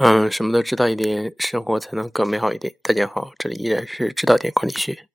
嗯，什么都知道一点，生活才能更美好一点。大家好，这里依然是知道点管理学。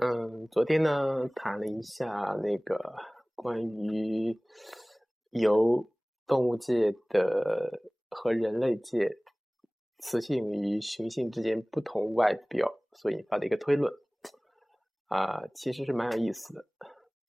嗯，昨天呢谈了一下那个关于由动物界的和人类界雌性与雄性之间不同外表所引发的一个推论，啊，其实是蛮有意思的。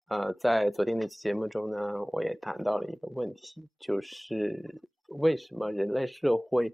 呃，在昨天那期节目中呢，我也谈到了一个问题，就是。为什么人类社会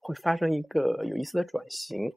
会发生一个有意思的转型？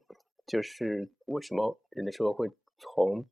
就是为什么人类社会会从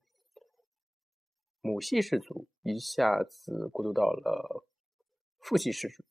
母系氏族一下子过渡到了父系氏族？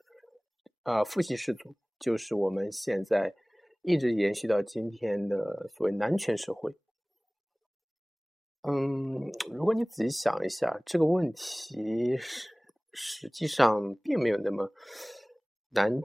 啊，父系氏族就是我们现在一直延续到今天的所谓男权社会。嗯，如果你仔细想一下这个问题，实实际上并没有那么。难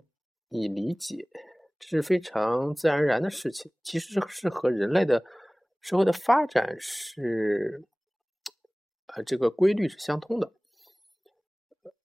以理解，这是非常自然而然的事情。其实是和人类的社会的发展是，呃，这个规律是相通的。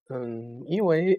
嗯，因为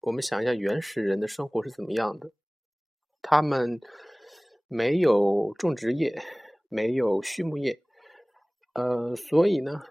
我们想一下原始人的生活是怎么样的，他们没有种植业，没有畜牧业，呃，所以呢，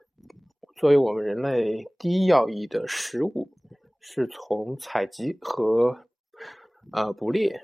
作为我们人类第一要义的食物。是从采集和呃捕猎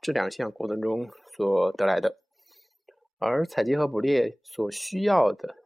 这两项过程中所得来的，而采集和捕猎所需要的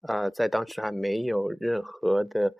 啊，在当时还没有任何的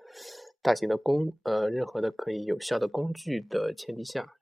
大型的工呃任何的可以有效的工具的前提下，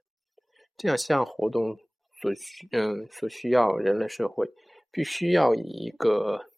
这两项活动所需嗯所需要人类社会必须要以一个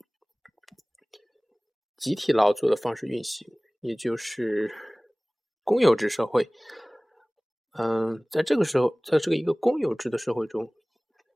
集体劳作的方式运行，也就是。公有制社会，嗯，在这个时候，在这个一个公有制的社会中，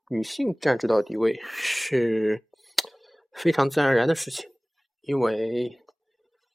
女性占主导地位是非常自然而然的事情，因为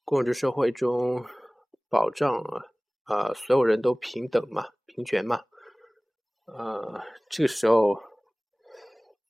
公有制社会中保障啊啊所有人都平等嘛，平权嘛，呃，这个时候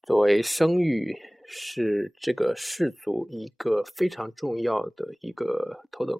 作为生育是这个氏族一个非常重要的一个头等。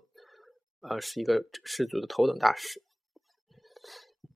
呃，是一个氏族的头等大事。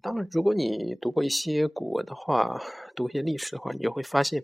当然，如果你读过一些古文的话，读一些历史的话，你就会发现，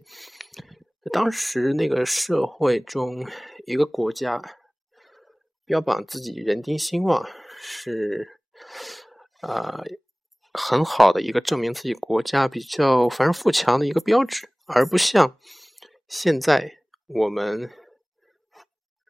当时那个社会中，一个国家标榜自己人丁兴旺，是啊很好的一个证明自己国家比较繁荣富强的一个标志，而不像现在我们。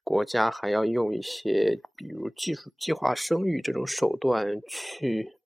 国家还要用一些，比如技术计划生育这种手段去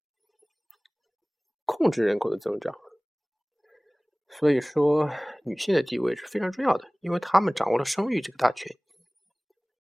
控制人口的增长。所以说，女性的地位是非常重要的，因为她们掌握了生育这个大权，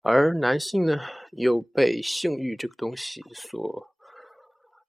而男性呢又被性欲这个东西所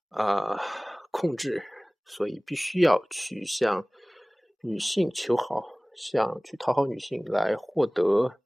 啊控制，所以必须要去向女性求好，向去讨好女性来获得。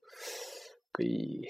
可以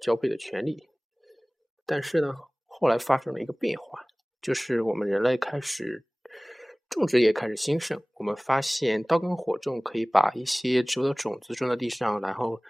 交配的权利，但是呢，后来发生了一个变化，就是我们人类开始种植业开始兴盛，我们发现刀耕火种可以把一些植物的种子种在地上，然后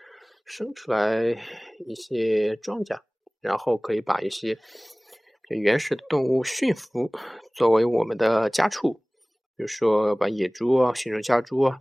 生出来一些庄稼，然后可以把一些原始的动物驯服作为我们的家畜，比如说把野猪啊驯成家猪啊。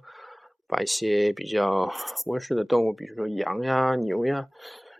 把一些比较温顺的动物，比如说羊呀、牛呀，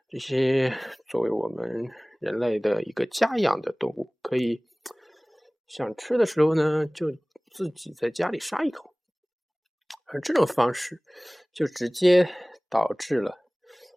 这些作为我们人类的一个家养的动物，可以想吃的时候呢，就自己在家里杀一口。而这种方式就直接导致了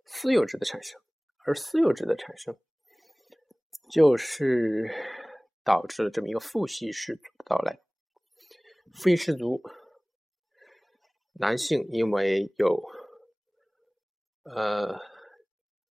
私有制的产生，而私有制的产生就是导致了这么一个父系氏族的到来。父系氏族。男性因为有呃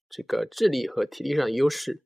这个智力和体力上的优势，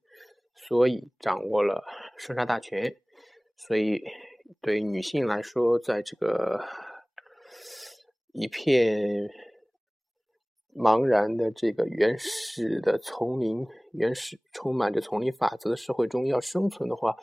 所以掌握了生杀大权。所以对女性来说，在这个一片茫然的这个原始的丛林、原始充满着丛林法则的社会中，要生存的话，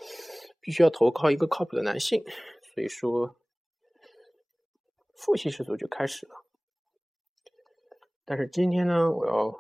必须要投靠一个靠谱的男性。所以说。父系氏族就开始了，但是今天呢，我要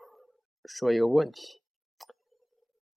说一个问题，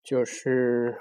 就是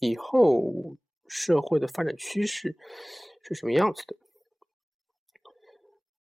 以后社会的发展趋势是什么样子的。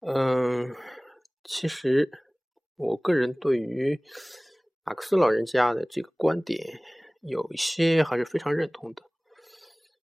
嗯，其实我个人对于马克思老人家的这个观点有一些还是非常认同的，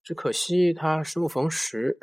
只可惜他生不逢时，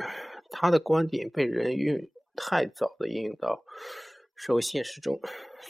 他的观点被人运太早的应用到社会现实中，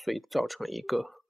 所以造成了一个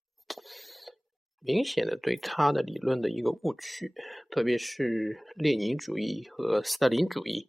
明显的对他的理论的一个误区，特别是列宁主义和斯大林主义，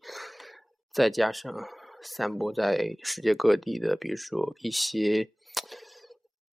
再加上。散播在世界各地的，比如说一些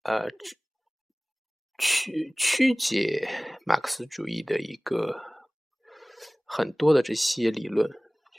呃曲曲解马克思主义的一个很多的这些理论，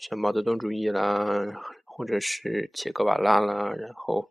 像毛泽东主义啦，或者是切格瓦拉啦，然后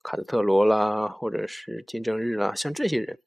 卡斯特罗啦，或者是金正日啦，像这些人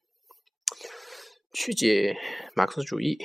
曲解马克思主义，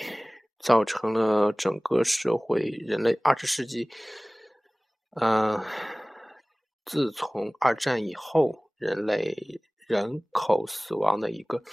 造成了整个社会人类二十世纪。嗯，自从二战以后，人类人口死亡的一个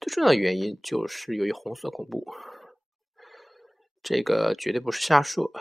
最重要的原因，就是由于红色恐怖。这个绝对不是瞎说，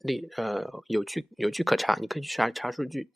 历呃有据有据可查，你可以去查查数据。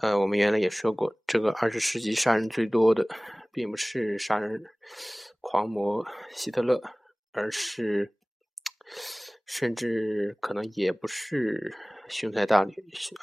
呃，我们原来也说过，这个二十世纪杀人最多的，并不是杀人狂魔希特勒，而是甚至可能也不是。雄才大略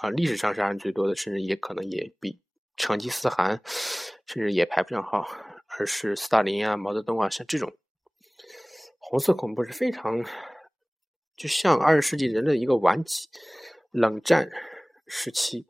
啊！历史上杀人最多的，甚至也可能也比成吉思汗，甚至也排不上号，而是斯大林啊、毛泽东啊，像这种红色恐怖是非常，就像二十世纪人类一个顽疾冷战时期，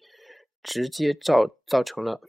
直接造造成了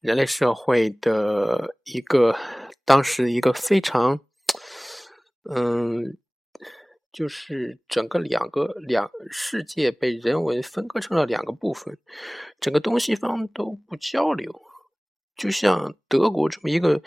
人类社会的一个当时一个非常，嗯。就是整个两个两世界被人为分割成了两个部分，整个东西方都不交流，就像德国这么一个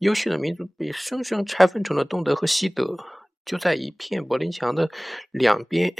优秀的民族被生生拆分成了东德和西德，就在一片柏林墙的两边，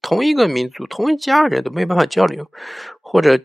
同一个民族同一家人都没办法交流，或者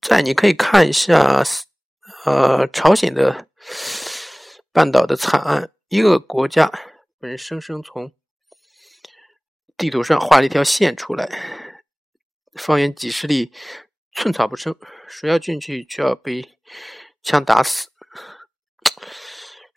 在你可以看一下，呃，朝鲜的半岛的惨案，一个国家被人生生从。地图上画了一条线出来，方圆几十里，寸草不生。谁要进去就要被枪打死。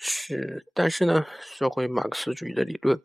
是，但是呢，说回马克思主义的理论，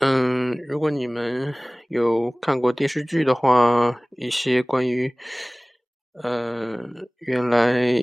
嗯，如果你们有看过电视剧的话，一些关于，嗯，原来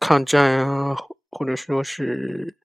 抗战啊，或者说是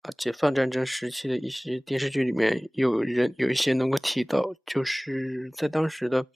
啊。解放战争时期的一些电视剧里面，有人有一些能够提到，就是在当时的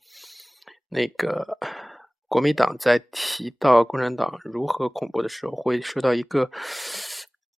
那个国民党在提到共产党如何恐怖的时候，会说到一个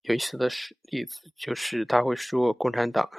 有意思的例子，就是他会说共产党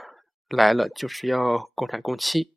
来了就是要共产共妻。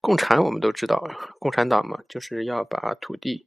共产我们都知道，共产党嘛，就是要把土地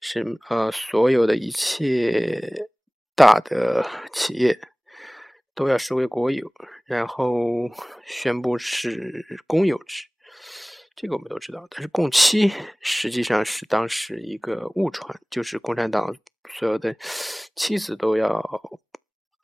是呃所有的一切大的企业。都要视为国有，然后宣布是公有制，这个我们都知道。但是共妻实际上是当时一个误传，就是共产党所有的妻子都要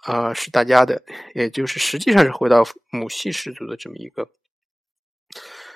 啊是大家的，也就是实际上是回到母系氏族的这么一个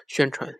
宣传。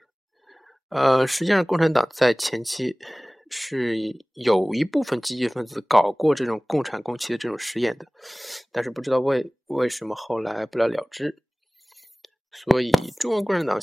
呃，实际上共产党在前期。是有一部分积极分子搞过这种共产共妻的这种实验的，但是不知道为为什么后来不了了之。所以中国共产党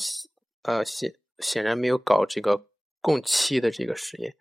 呃现显然没有搞这个共妻的这个实验。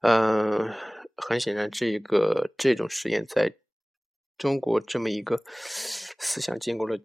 嗯，很显然，这一个这种实验在中国这么一个思想建构了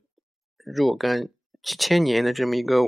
若干几千年的这么一个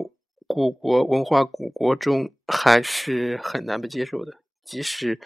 古国文化古国中，还是很难被接受的。即使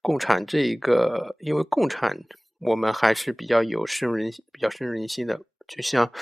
共产这一个，因为共产我们还是比较有深入人心、比较深入人心的。就像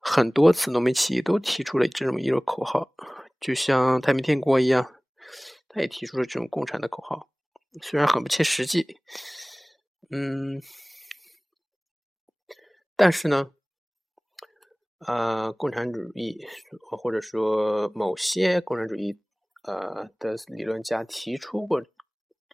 很多次农民起义都提出了这种一个口号，就像太平天国一样，他也提出了这种共产的口号，虽然很不切实际，嗯，但是呢，呃，共产主义或者说某些共产主义。呃的理论家提出过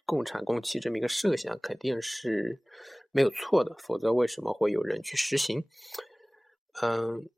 共产共妻这么一个设想，肯定是没有错的，否则为什么会有人去实行？嗯，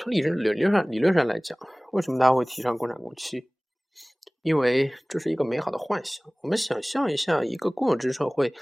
从理论理论上理论上来讲，为什么大家会提倡共产共妻？因为这是一个美好的幻想。我们想象一下，一个公有制社会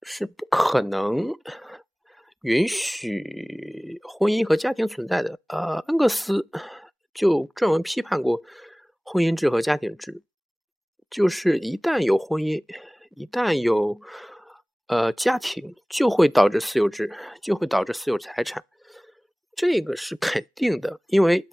是不可能允许婚姻和家庭存在的。呃，恩格斯就专门批判过婚姻制和家庭制，就是一旦有婚姻，一旦有呃家庭，就会导致私有制，就会导致私有财产。这个是肯定的，因为，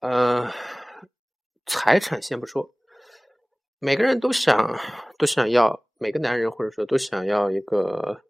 呃，财产先不说，每个人都想都想要，每个男人或者说都想要一个，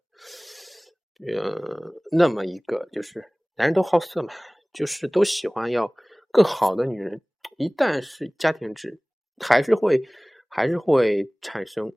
呃，那么一个，就是男人都好色嘛，就是都喜欢要更好的女人。一旦是家庭制，还是会还是会产生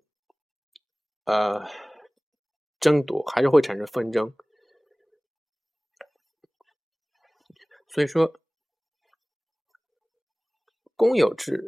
呃争夺，还是会产生纷争。所以说，公有制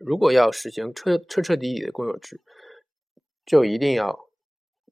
如果要实行彻彻彻底底的公有制，就一定要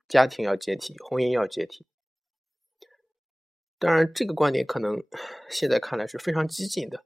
家庭要解体，婚姻要解体。当然，这个观点可能现在看来是非常激进的，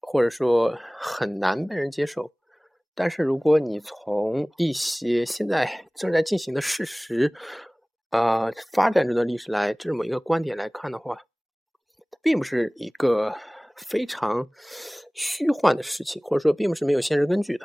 或者说很难被人接受。但是，如果你从一些现在正在进行的事实啊发展中的历史来这么一个观点来看的话，并不是一个非常虚幻的事情，或者说并不是没有现实根据的。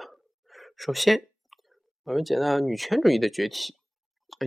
首先，我们讲到女权主义的崛起，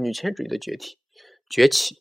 女权主义的崛起崛起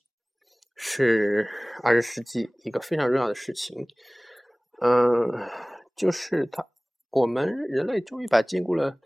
是二十世纪一个非常重要的事情。嗯，就是它，我们人类终于把禁锢了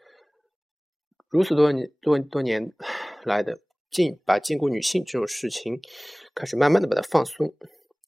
如此多年多多年来的禁，把禁锢女性这种事情，开始慢慢的把它放松。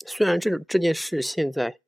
虽然这这件事现在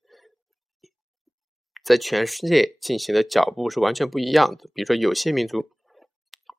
在全世界进行的脚步是完全不一样的，比如说有些民族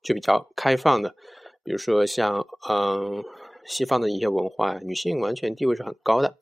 就比较开放的，比如说像嗯西方的一些文化，女性完全地位是很高的。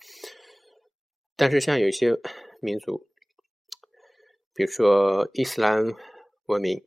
但是像有些民族，比如说伊斯兰文明，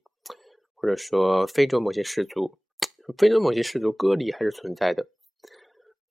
或者说非洲某些氏族，非洲某些氏族割礼还是存在的。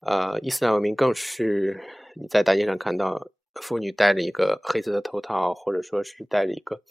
呃，伊斯兰文明更是。你在大街上看到妇女戴着一个黑色的头套，或者说是戴着一个，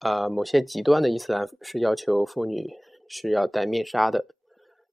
呃，某些极端的伊斯兰是要求妇女是要戴面纱的，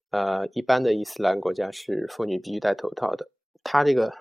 呃，一般的伊斯兰国家是妇女必须戴头套的。他这个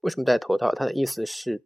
为什么戴头套？他的意思是，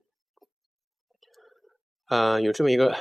呃，有这么一个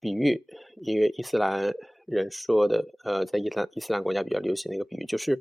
比喻，一个伊斯兰人说的，呃，在伊斯兰伊斯兰国家比较流行的一个比喻，就是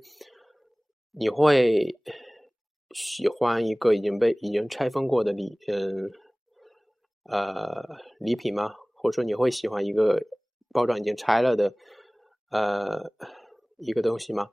你会。喜欢一个已经被已经拆封过的礼，嗯，呃，礼品吗？或者说你会喜欢一个包装已经拆了的，呃，一个东西吗？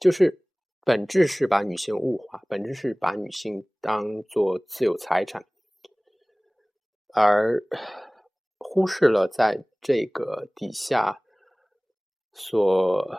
就是本质是把女性物化，本质是把女性当做自有财产，而忽视了在这个底下所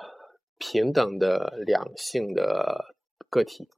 平等的两性的个体。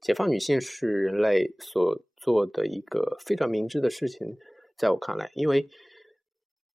解放女性是人类所做的一个非常明智的事情，在我看来，因为，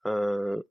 嗯，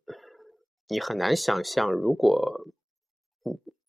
你很难想象，如果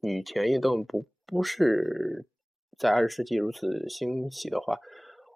女权运动不不是在二十世纪如此兴起的话，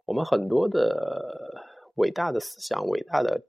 我们很多的伟大的思想、伟大的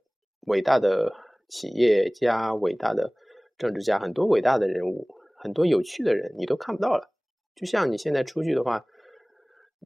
伟大的企业家、伟大的政治家、很多伟大的人物、很多有趣的人，你都看不到了。就像你现在出去的话。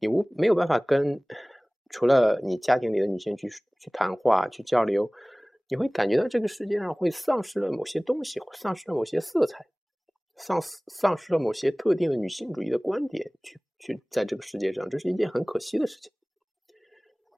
你无没有办法跟除了你家庭里的女性去去谈话、去交流，你会感觉到这个世界上会丧失了某些东西，丧失了某些色彩，丧失丧失了某些特定的女性主义的观点，去去在这个世界上，这是一件很可惜的事情。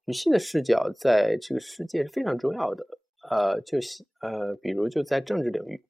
女性的视角在这个世界是非常重要的，呃，就呃，比如就在政治领域，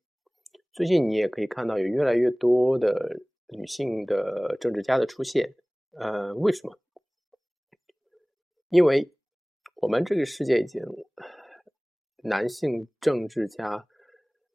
最近你也可以看到有越来越多的女性的政治家的出现。呃，为什么？因为我们这个世界已经男性政治家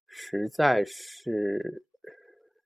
实在是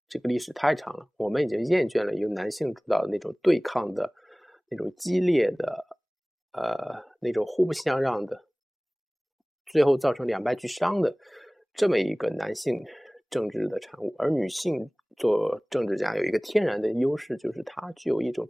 这个历史太长了，我们已经厌倦了由男性主导的那种对抗的、那种激烈的、呃那种互不相让的，最后造成两败俱伤的这么一个男性政治的产物。而女性做政治家有一个天然的优势，就是它具有一种。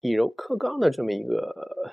以柔克刚的这么一个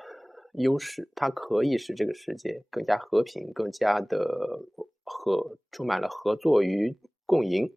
优势，它可以使这个世界更加和平，更加的和充满了合作与共赢。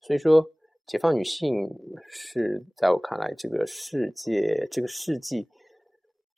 所以说，解放女性是在我看来，这个世界这个世纪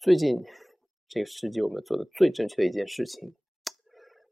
最近这个世纪我们做的最正确的一件事情。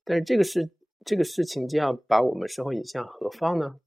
但是这个事这个事情将要把我们社会引向何方呢？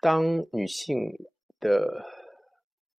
当女性的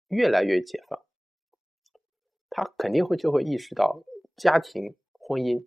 越来越解放，她肯定会就会意识到，家庭婚姻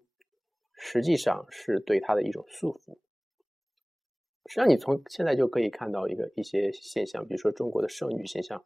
实际上是对她的一种束缚。实际上，你从现在就可以看到一个一些现象，比如说中国的剩女现象，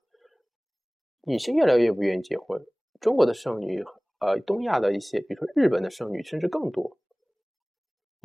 女性越来越不愿意结婚。中国的剩女，呃，东亚的一些，比如说日本的剩女，甚至更多，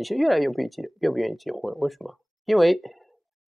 女性越来越不结，越不愿意结婚。为什么？因为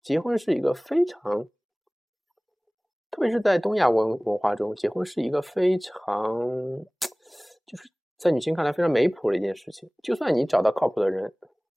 结婚是一个非常，特别是在东亚文文化中，结婚是一个非常，就是在女性看来非常没谱的一件事情。就算你找到靠谱的人。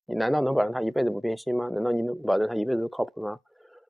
你难道能保证他一辈子不变心吗？难道你能保证他一辈子都靠谱吗？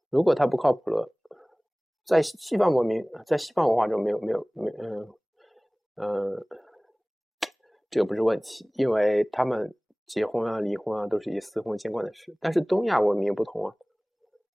如果他不靠谱了，在西方文明，在西方文化中没有没有没嗯嗯，这个不是问题，因为他们结婚啊、离婚啊都是以司空见惯的事。但是东亚文明不同啊，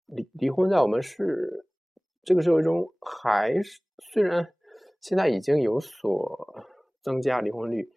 离离婚在我们是这个社会中还是虽然现在已经有所增加离婚率，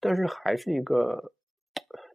但是还是一个。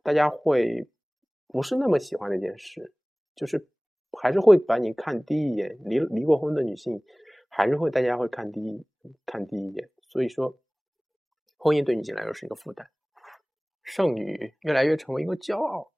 大家会不是那么喜欢的一件事，就是还是会把你看低一眼。离离过婚的女性，还是会大家会看低看低一眼。所以说，婚姻对女性来说是一个负担，剩女越来越成为一个骄傲，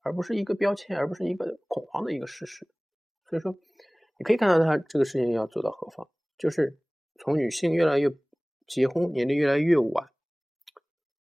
而不是一个标签，而不是一个恐慌的一个事实。所以说，你可以看到他这个事情要做到何方，就是从女性越来越结婚年龄越来越晚，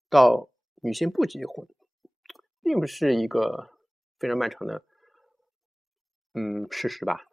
到女性不结婚。并不是一个非常漫长的，嗯，事实吧？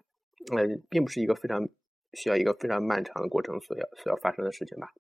呃，并不是一个非常需要一个非常漫长的过程所要所要发生的事情吧？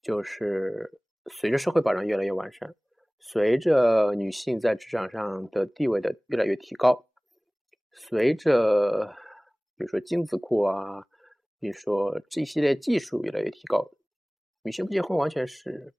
就是随着社会保障越来越完善，随着女性在职场上的地位的越来越提高，随着比如说精子库啊，比如说这一系列技术越来越提高，女性不结婚完全是。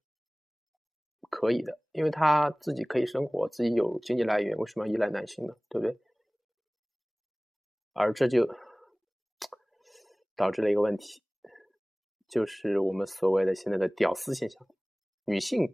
可以的，因为她自己可以生活，自己有经济来源，为什么要依赖男性呢？对不对？而这就导致了一个问题，就是我们所谓的现在的“屌丝”现象。女性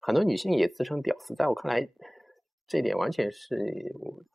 很多女性也自称“屌丝”，在我看来，这点完全是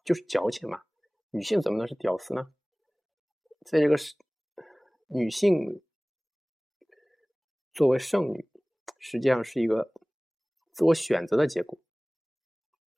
就是矫情嘛。女性怎么能是屌丝呢？在这个是女性作为剩女，实际上是一个。自我选择的结果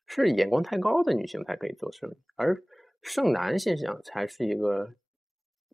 是眼光太高的女性才可以做剩女，而剩男现象才是一个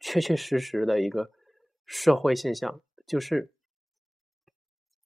确确实实的一个社会现象。就是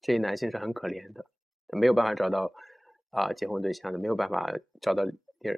这些男性是很可怜的，没有办法找到啊结婚对象的，没有办法找到有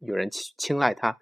有人青青睐他，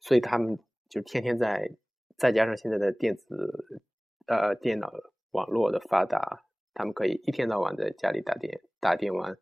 所以他们就天天在，再加上现在的电子呃电脑网络的发达。他们可以一天到晚在家里打电打电玩，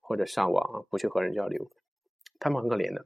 或者上网，不去和人交流，他们很可怜的。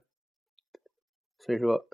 所以说，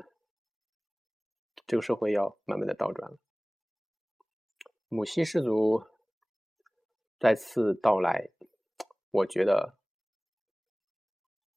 这个社会要慢慢的倒转了。母系氏族再次到来，我觉得，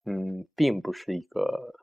嗯，并不是一个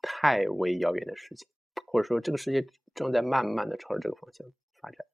太为遥远的事情，或者说，这个世界正在慢慢的朝着这个方向发展。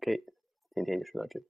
OK，今天就说到这里。